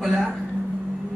Hola,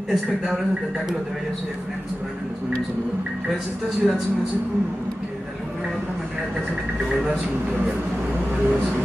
espectadores del Tentáculo TV, yo soy Efraín Serrano y les mando un saludo. Pues esta ciudad se me hace como que de alguna u otra manera te hace que te vuelvas introvertido o algo así.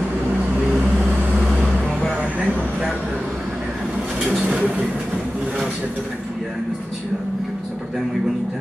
como para venir a encontrarte de alguna manera. Yo siento que encontrado cierta tranquilidad en esta ciudad, pues aparte de muy bonita,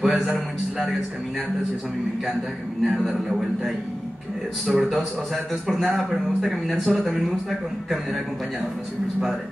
puedes dar muchas largas caminatas y eso a mí me encanta, caminar, dar la vuelta y sobre todo, o sea, no es por nada, pero me gusta caminar solo, también me gusta caminar acompañado, no siempre es padre.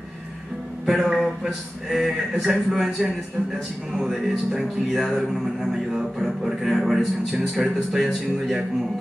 Pero pues eh, esa influencia en esta, así como de esa tranquilidad de alguna manera me ha ayudado para poder crear varias canciones que ahorita estoy haciendo ya como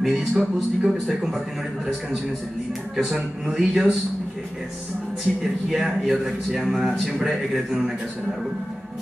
mi disco acústico que estoy compartiendo ahorita tres canciones en línea que son Nudillos, que es Sinergia y otra que se llama Siempre he creído en una casa del árbol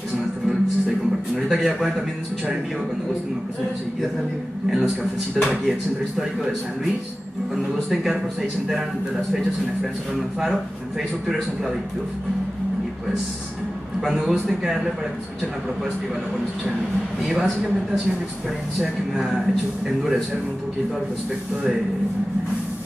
que son las tres rolas que estoy compartiendo ahorita que ya pueden también escuchar en vivo cuando gusten me presento seguido en los cafecitos de aquí del Centro Histórico de San Luis. Cuando gusten caer, pues ahí se enteran de las fechas en el Friends Ronald Faro, en Facebook, Twitter, SoundCloud y YouTube. Y pues, cuando gusten caerle para que escuchen la propuesta, igual la pueden escuchar. Y básicamente ha sido una experiencia que me ha hecho endurecerme un poquito al respecto de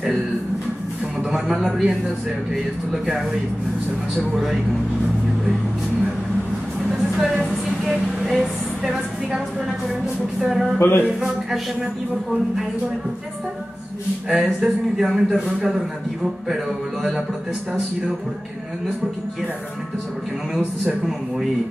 el como tomar más las riendas de, ok, esto es lo que hago y ser más seguro y como y sin nada. Entonces podrías decir que es, te vas, digamos, por una corriente un poquito de rock, de rock alternativo con algo de protesta. Eh, Es definitivamente rock alternativo, pero lo de la protesta ha sido porque no, no es porque quiera realmente, o sea, porque no me gusta ser como muy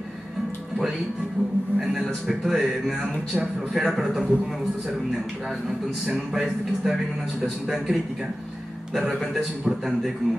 político en el aspecto de me da mucha flojera, pero tampoco me gusta ser un neutral, ¿no? Entonces, en un país que está viviendo una situación tan crítica, de repente es importante como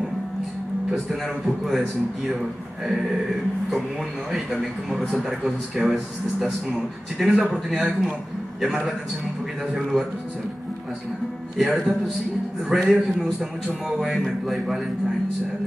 pues tener un poco de sentido eh, común, ¿no? Y también como resaltar cosas que a veces estás como... Si tienes la oportunidad de como llamar la atención un poquito hacia un lugar, pues hacerlo, más que. Y ahorita pues sí, Radiohead me gusta mucho Moway, My Play Valentine, o sea,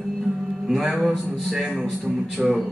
nuevos, no sé, me gustó mucho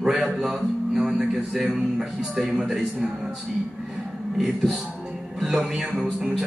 Royal Blood, una banda que es de un bajista y un baterista nada más, y, y pues lo mío me gusta mucho,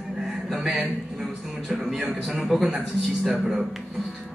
también me gusta mucho lo mío, aunque son un poco narcisista, pero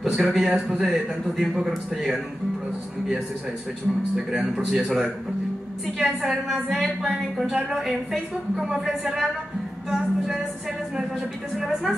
pues creo que ya después de tanto tiempo creo que está llegando un proceso en el que ya estoy satisfecho con lo que estoy creando, por si ya es hora de compartir. Si quieren saber más de él, pueden encontrarlo en Facebook como Fred Serrano. Todas tus redes sociales, ¿me las repites una vez más?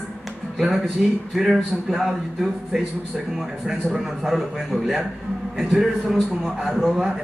Claro que sí, Twitter, SoundCloud, YouTube, Facebook, estoy como Efren Serrano Alfaro, lo pueden googlear. En Twitter estamos como arroba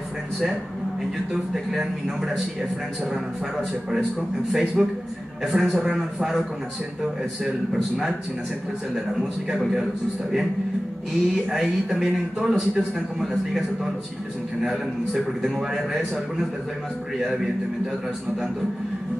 en YouTube teclean mi nombre así, Efren Serrano Alfaro, así aparezco. En Facebook, Efren Serrano Alfaro con acento es el personal, sin acento es el de la música, cualquiera de los dos está bien. Y ahí también en todos los sitios están como las ligas a todos los sitios en general, en donde estoy, porque tengo varias redes, algunas les doy más prioridad evidentemente, otras no tanto.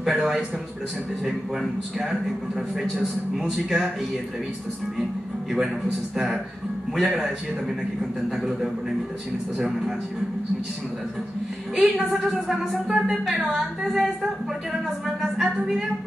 Pero ahí estamos presentes, ahí me pueden buscar, encontrar fechas, música y entrevistas también. Y bueno, pues está muy agradecido también aquí con Tentáculo TV por la invitación, esta será una más. pues muchísimas gracias. Y nosotros nos vamos a un corte, pero antes de esto, ¿por qué no nos mandas a tu video?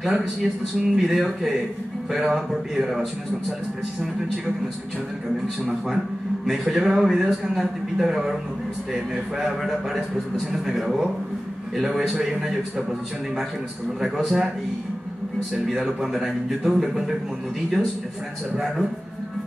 Claro que sí, este es un video que fue grabado por Videograbaciones González, precisamente un chico que me escuchó en el camión que se llama Juan. Me dijo, yo grabo videos, que anda, te invito a grabar uno. Este, me fue a ver a varias presentaciones, me grabó, y luego hizo ahí una juxtaposición de imágenes con otra cosa, y pues el video lo pueden ver ahí en YouTube, lo encuentran como Nudillos, Efraín Serrano,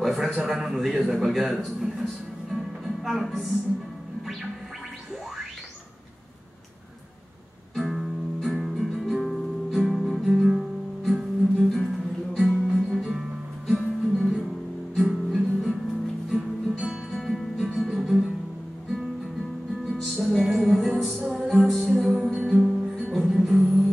o de Efraín Serrano Nudillos, de cualquiera de las maneras. Vamos.